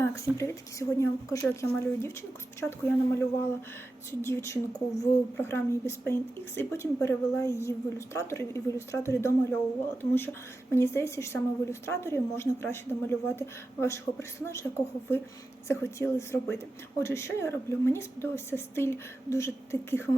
Так, всім привітки. Сьогодні я вам покажу, як я малюю дівчинку. Спочатку я намалювала цю дівчинку в програмі Ibis Paint X і потім перевела її в ілюстратор і в ілюстраторі домальовувала, тому що мені здається, що саме в ілюстраторі можна краще домалювати вашого персонажа, якого ви захотіли зробити. Отже, що я роблю? Мені сподобався стиль дуже таких.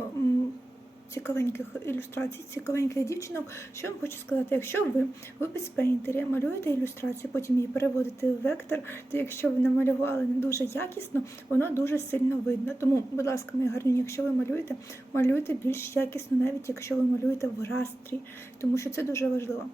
Цікавеньких ілюстрацій, цікавеньких дівчинок. Що я вам хочу сказати, якщо ви в пейнтері малюєте ілюстрацію, потім її переводите в вектор, то якщо ви намалювали не дуже якісно, воно дуже сильно видно. Тому, будь ласка, мої гарні, якщо ви малюєте, малюйте більш якісно, навіть якщо ви малюєте в растрі, тому що це дуже важливо.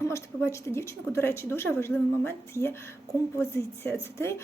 Можете побачити дівчинку. До речі, дуже важливий момент є композиція. Це те,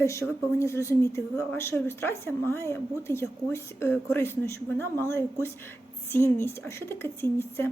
е, що ви повинні зрозуміти. Ваша ілюстрація має бути якусь е, корисною, щоб вона мала якусь цінність. А що таке цінність? Це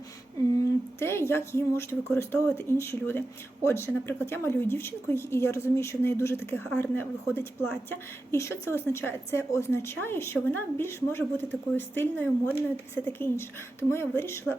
те, як її можуть використовувати інші люди. Отже, наприклад, я малюю дівчинку, і я розумію, що в неї дуже таке гарне виходить плаття. І що це означає? Це означає, що вона більш може бути такою стильною, модною та все таке інше. Тому я вирішила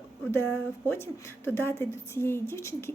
потім додати до цієї дівчинки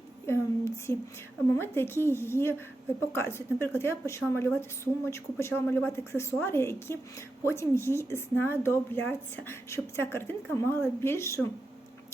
ці моменти, які її показують. Наприклад, я почала малювати сумочку, почала малювати аксесуари, які потім їй знадобляться, щоб ця картинка мала більшу.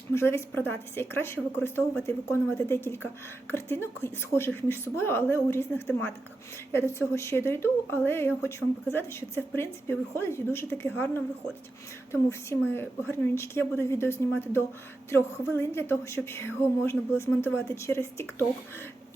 Можливість продатися і краще використовувати і виконувати декілька картинок, схожих між собою, але у різних тематиках. Я до цього ще дойду, але я хочу вам показати, що це в принципі виходить і дуже таки гарно виходить. Тому всі ми гарнючки, я буду відео знімати до трьох хвилин для того, щоб його можна було змонтувати через TikTok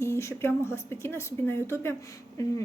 і щоб я могла спокійно собі на Ютубі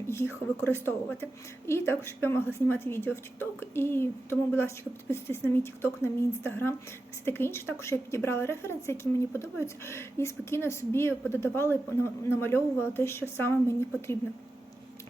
їх використовувати. І також щоб я могла знімати відео в TikTok. І тому, будь ласка, підписуйтесь на мій TikTok, на мій Instagram, все таке інше. Також я підібрала референси, які мені подобаються, і спокійно собі пододавала і намальовувала те, що саме мені потрібно.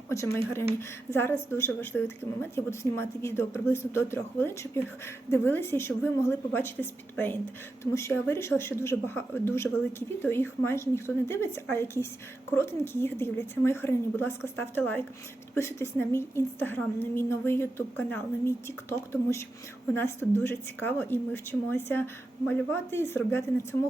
Отже, мої гарні, зараз дуже важливий такий момент. Я буду знімати відео приблизно до трьох хвилин, щоб їх дивилися і щоб ви могли побачити Speedpaint. Тому що я вирішила, що дуже багато дуже великі відео, їх майже ніхто не дивиться, а якісь коротенькі їх дивляться. Мої гарні, будь ласка, ставте лайк, підписуйтесь на мій інстаграм, на мій новий ютуб канал, на мій тікток, тому що у нас тут дуже цікаво і ми вчимося малювати і заробляти на цьому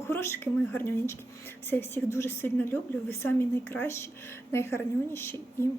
грошики, мої гарнюнічки. Все, я всіх дуже сильно люблю. Ви самі найкращі, найгарнюніші і.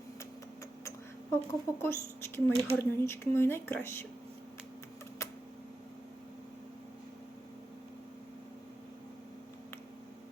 Пока-покошечки, мої гарнюнічки, мої найкращі.